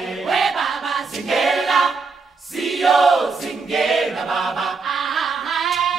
Wey baba singela, si yo singela mama.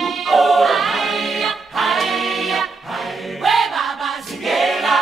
Aleluya, hay, hay. Wey baba singela,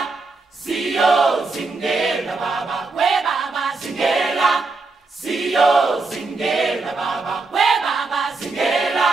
si yo singela mama. Wey baba zingela, si yo singela mama. Wey baba singela,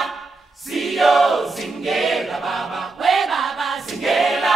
si yo singela mama. Wey baba singela,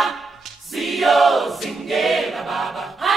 si yo zingela baba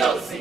Deus, Senhor.